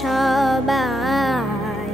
সবাই,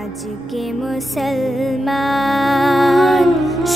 আজকে মুসলমান,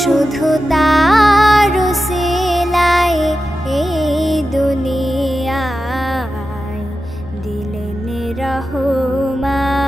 শুধু তার সেলায় এই দুনিয়ায় দিলেন রহমান।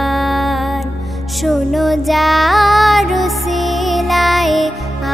শোনো যার সেলায়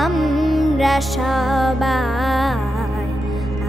আমরা সবাই,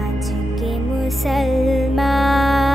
আজকে মুসলমান।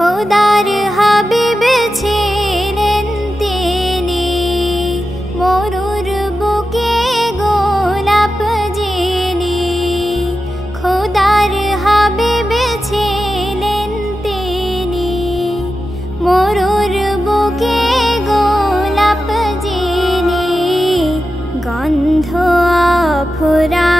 খোদার হাবিব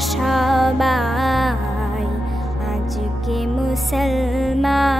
সবাই আজকে মুসলমান।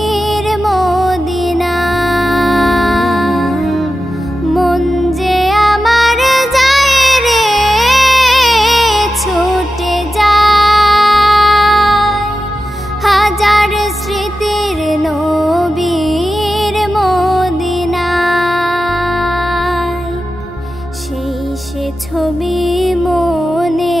ছবি মনে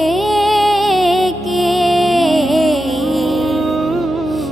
কে?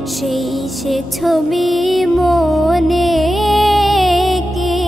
সেই সে ছবি মনে কে?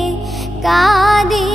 কাদি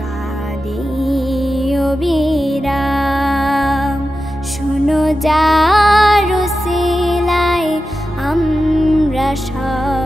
কাদি শুনো সিলাই আমরা সবাই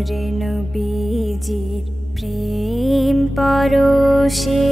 নূরে নবীজির প্রেম পরশে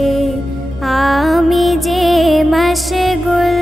আমি যে মশগুল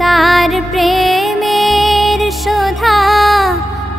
তার প্রেমের শোধা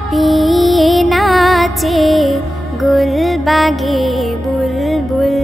পিয়ে নাচে গুলবাগে বুলবুল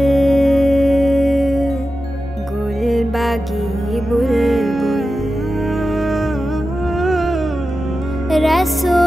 গুলবাগে বুলবুল রসুল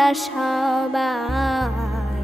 আমরা সবাই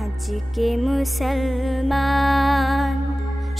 আজকে মুসলমান।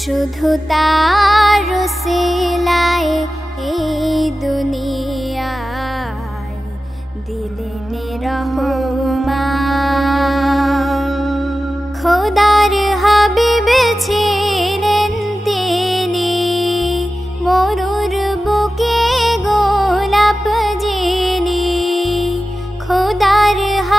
শুধু তার সিলাই এই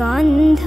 গন্ধ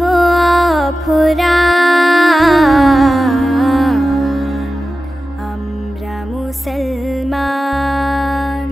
আমরা মুসলমান।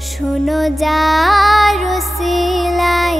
শুনো যার সিলাই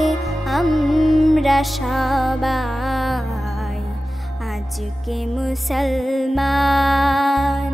আমরা সবাই। আজ আজকে মুসলমান,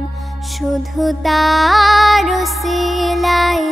শুধু তার সিলাই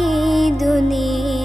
এই দুনিয়ায়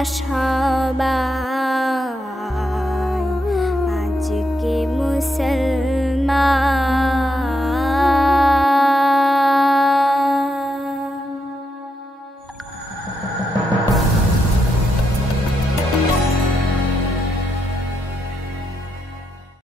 أصحابا